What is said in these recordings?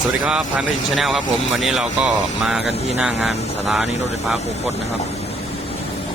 สวัสดีครับพายไม่ถึงชาแนลครับผม วันนี้เราก็มากันที่หน้างานสถานีรถไฟฟ้าโคูคตนะครับ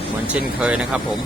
เหมือนเช่นเคยนะครับผม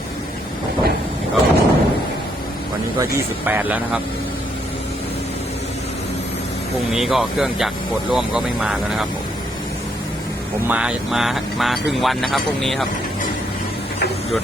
ก็วันนี้ก็ 28 แล้วนะครับพรุ่งนี้ก็เครื่องจักรกดร่วมก็ไม่มาแล้วนะครับผมผมมามามาครึ่งวันนะครับพรุ่งนี้ครับ หยุด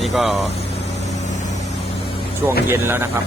นี่ก็ช่วงเย็นแล้วนะครับ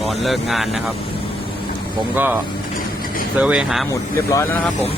ก่อนเลิกงานนะครับ ผมก็เซอร์เวย์หาหมุดเรียบร้อยแล้วนะครับ ผม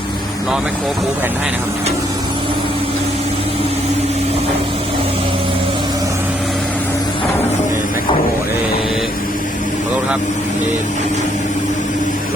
รอแมคโครปูแผ่นให้นะครับแมคโครเอขอโทษครับเอ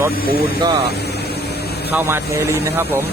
รถปูนก็เข้ามาเทลินนะครับ ผม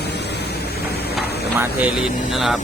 จะมาเทลินนะครับ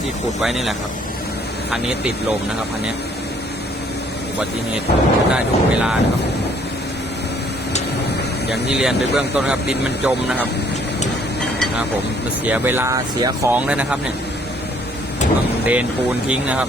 ที่ขุดไว้นี่แหละครับคันนี้ติดลมนะครับคันนี้ บัติเหตุได้ทุกเวลานะครับ อย่างที่เรียนไปเบื้องต้นครับดินมันจมนะครับนะผมมันเสียเวลาเสียของเลยนะครับ เนี่ยต้องเดนปูนทิ้งนะครับ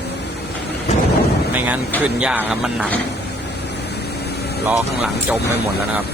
ไม่งั้นขึ้นยากครับมันหนักล้อข้างหลังจมไปหมดแล้วนะครับ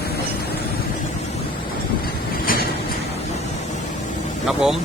ครับผม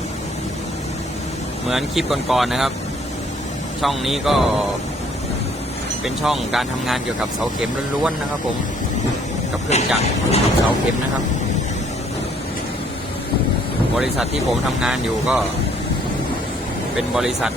เหมือนคลิปก่อนๆนะครับ ช่องนี้ก็ เป็นช่องการทำงานเกี่ยวกับเสาเข็มล้วนๆนะครับ ผมกับเครื่องจักรเสาเข็มนะครับ บริษัทที่ผมทำงานอยู่ก็ เป็นบริษัท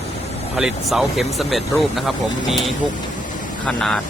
ผลิตเสาเข็มสำเร็จรูปนะครับ ผมมีทุกขนาด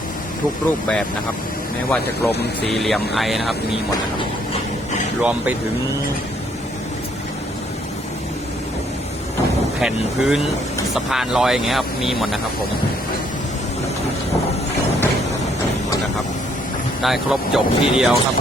ทุกรูปแบบนะครับ ไม่ว่าจะกลมสี่เหลี่ยมไอนะครับ มีหมดนะครับ รวมไปถึง แผ่นพื้นสะพานลอยอย่างเงี้ยครับมีหมดนะครับ ผม นะครับ ได้ครบจบทีเดียวครับ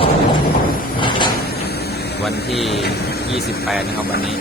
วันที่ 28 นะครับวันนี้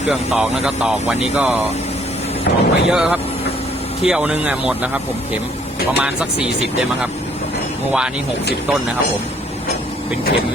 เครื่องตอกนั่นก็ตอกวันนี้ก็ตอกไปเยอะครับ เที่ยวนึงอะหมดแล้วครับ ผมเข็มประมาณสัก 40 ได้มั้งครับ เมื่อวานนี้ 60 ต้นนะครับ ผม เป็นเข็ม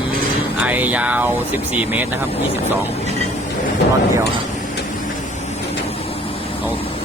ไอยาว 14 เมตรนะครับ 22ต้นเดียวครับ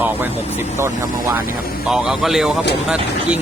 ตอกไปหกสิบต้นครับเมื่อวานนี้ครับตอกเอาก็เร็วครับผมถ้ายิ่ง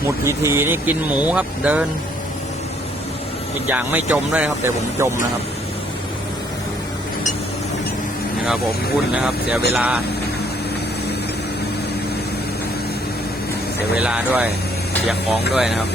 หมุดทีทีนี่กินหมูครับ เดิน อีกอย่างไม่จมด้วยครับ แต่ผมจมนะครับนะครับผมพุ่นนะครับ เสียเวลา เสียเวลาด้วย เสียของด้วยนะครับ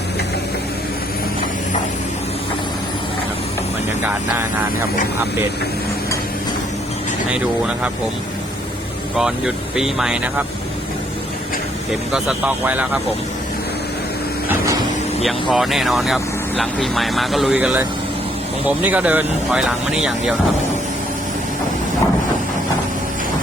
บรรยากาศหน้างานครับผมอัปเดตให้ดูนะครับผม ก่อนหยุดปีใหม่นะครับ เข็มก็สต็อกไว้แล้วครับผมเพียงพอแน่นอนครับ หลังปีใหม่มาก็ลุยกันเลย ของผมนี่ก็เดินถอยหลังมานี่อย่างเดียวนะครับ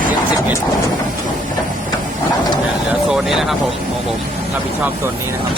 เข็มสิบเอ็ดเหลือโซนนี้นะครับผมของผมรับผิดชอบโซนนี้นะครับ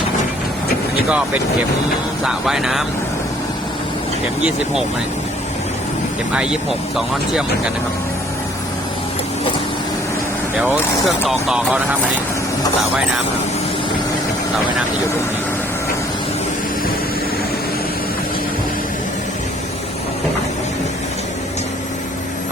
อันนี้ก็เป็นเข็มสระว่ายน้ำเข็มยี่สิบหกเนี่ยเข็มไอยี่สิบหกสองท่อนเชื่อมเหมือนกันนะครับ เดี๋ยวเครื่องตอกต่อเขานะครับอันนี้สระว่ายน้ำครับสระว่ายน้ำที่อยู่ตรงนี้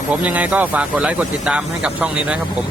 ผมยังไงก็ฝากกดไลค์กดติดตามให้กับช่องนี้ด้วยครับผม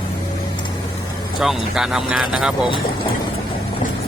ช่องการทำงานนะครับผม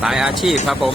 สายอาชีพครับผม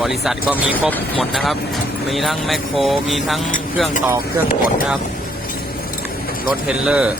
บริษัทก็มีครบหมดนะครับ มีทั้งแมคโคร มีทั้งเครื่องตอกเครื่องกดนะครับ รถเทรลเลอร์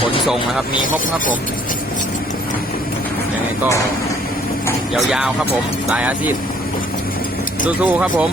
ขนส่งนะครับ มีครบครับผมยังไงก็ยาวๆครับผมสายอาชีพสู้ๆครับผม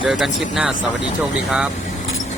เจอกันคลิปหน้า สวัสดีโชคดีครับ